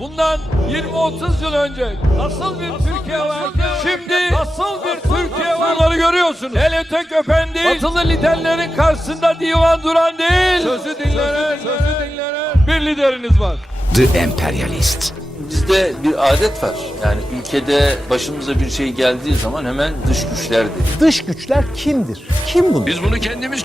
Bundan 20-30 yıl önce nasıl bir Türkiye vardı? Şimdi nasıl bir Türkiye var? Bunları görüyorsunuz. El ötek öpen değil. Batılı liderlerin karşısında divan duran değil. Sözü dinlenen, sözü dinlenen bir lideriniz var. The Imperialist. Bizde bir adet var. Yani ülkede başımıza bir şey geldiği zaman hemen dış güçler deriz. Dış güçler kimdir? Kim bunlar? Biz bunu kendimiz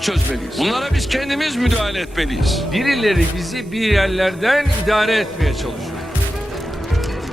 çözmeliyiz. Bunlara biz kendimiz müdahale etmeliyiz. Birileri bizi bir yerlerden idare etmeye çalışıyor.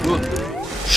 뭐?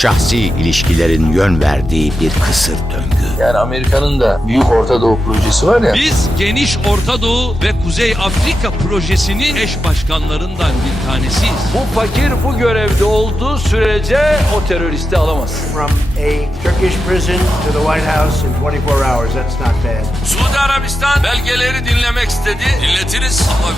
Şahsi ilişkilerin yön verdiği bir kısır döngü. Yani Amerika'nın da Büyük Orta Doğu projesi var ya. Biz Geniş Orta Doğu ve Kuzey Afrika projesinin eş başkanlarından bir tanesiyiz. Bu fakir bu görevde olduğu sürece o teröristi alamaz. from a Turkish prison to the White House in 24 hours. That's not bad. Suudi Arabistan belgeleri dinlemek istedi. Dinletiriz ama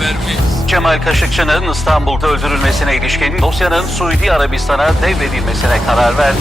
vermeyiz. Cemal Kaşıkçı'nın İstanbul'da öldürülmesine ilişkin dosyanın Suudi Arabistan'a devredilmesine karar verdi.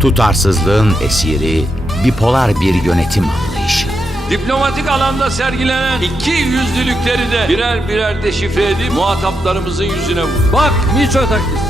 Tutarsızlığın esiri, bipolar bir yönetim anlayışı. Diplomatik alanda sergilenen iki yüzlülükleri de birer birer deşifre edip muhataplarımızın yüzüne vur. Bak Miçotakis.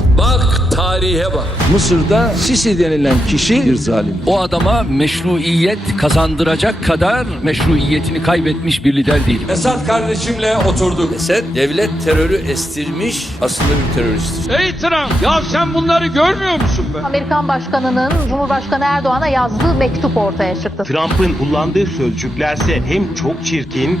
Bak tarihe bak. Mısır'da Sisi denilen kişi bir zalim. O adama meşruiyet kazandıracak kadar meşruiyetini kaybetmiş bir lider değil. Esad kardeşimle oturduk. Esed devlet terörü estirmiş aslında bir teröristtir. Ey Trump ya sen bunları görmüyor musun be? Amerikan Başkanı'nın Cumhurbaşkanı Erdoğan'a yazdığı mektup ortaya çıktı. Trump'ın kullandığı sözcüklerse hem çok çirkin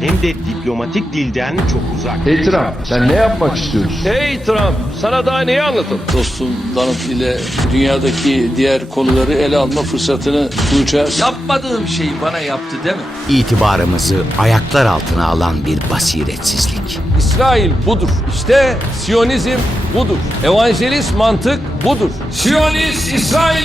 hem de diplomatik dilden çok uzak. Ey Trump sen ne yapmak istiyorsun? Ey Trump sana daha neyi anlatalım? Dostum Donald ile dünyadaki diğer konuları ele alma fırsatını bulacağız. Yapmadığım şeyi bana yaptı deme. İtibarımızı ayaklar altına alan bir basiretsizlik. İsrail budur. İşte Siyonizm budur. Evangelist mantık budur. Siyonist İsrail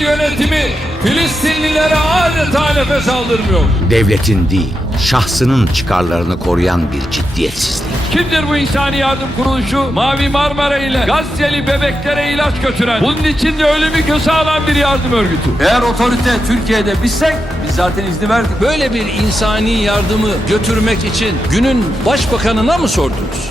yönetimi Filistinlilere adeta nefes aldırmıyor. Devletin değil, şahsının çıkarlarını koruyan bir ciddiyetsizlik. Kimdir bu insani yardım kuruluşu? Mavi Marmara ile Gazze'li bebeklere ilaç götüren, bunun için de ölümü göze alan bir yardım örgütü. Eğer otorite Türkiye'de bizsek biz zaten izni verdik. Böyle bir insani yardımı götürmek için günün başbakanına mı sordunuz?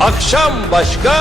Akşam başka,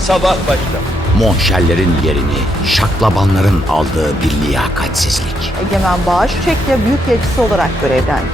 sabah başka. Monşerlerin yerini şaklabanların aldığı bir liyakatsizlik. Egemen Bağış Çekya Büyükelçisi olarak görevlendi.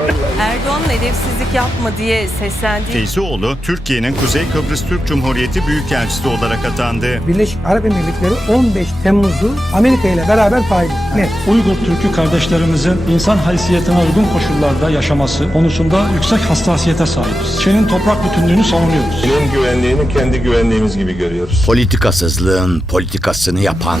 Erdoğan'ın edepsizlik yapma diye seslendiği Feyzioğlu, Türkiye'nin Kuzey Kıbrıs Türk Cumhuriyeti Büyükelçisi olarak atandı. Birleşik Arap Emirlikleri 15 Temmuz'u Amerika ile beraber paylaştı. Net. Uygur Türk'ü kardeşlerimizin insan haysiyetine uygun koşullarda yaşaması konusunda yüksek hassasiyete sahibiz. Çin'in toprak bütünlüğünü savunuyoruz. Benim güvenliğini kendi güvenliğimiz gibi görüyoruz. Politikasızlığın politikasını yapan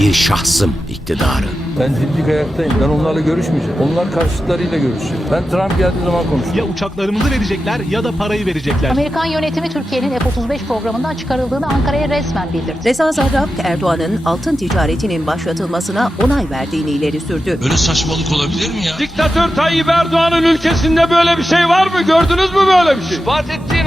bir şahsım iktidarı. Ben dimdik ayaktayım. Ben onlarla görüşmeyeceğim. Onlar karşıtlarıyla görüşecek. Ben Trump geldiği zaman konuşacağım. Ya uçaklarımızı verecekler ya da parayı verecekler. Amerikan yönetimi Türkiye'nin F-35 programından çıkarıldığını Ankara'ya resmen bildirdi. Reza Zarrab Erdoğan'ın altın ticaretinin başlatılmasına onay verdiğini ileri sürdü. Böyle saçmalık olabilir mi ya? Diktatör Tayyip Erdoğan'ın ülkesinde böyle bir şey var mı? Gördünüz mü böyle bir şey? İspat ettiğin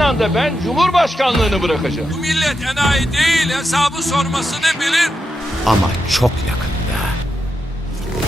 anda ben Cumhurbaşkanlığını bırakacağım. Bu millet enayi değil hesabı sormasını bilir. Ama çok yakında.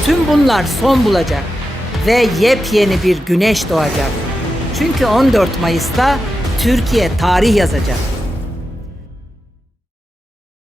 Tüm bunlar son bulacak ve yepyeni bir güneş doğacak. Çünkü 14 Mayıs'ta Türkiye tarih yazacak.